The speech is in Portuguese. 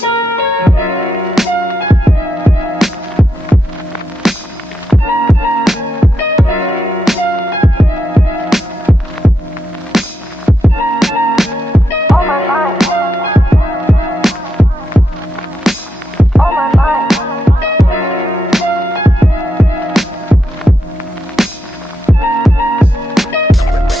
Música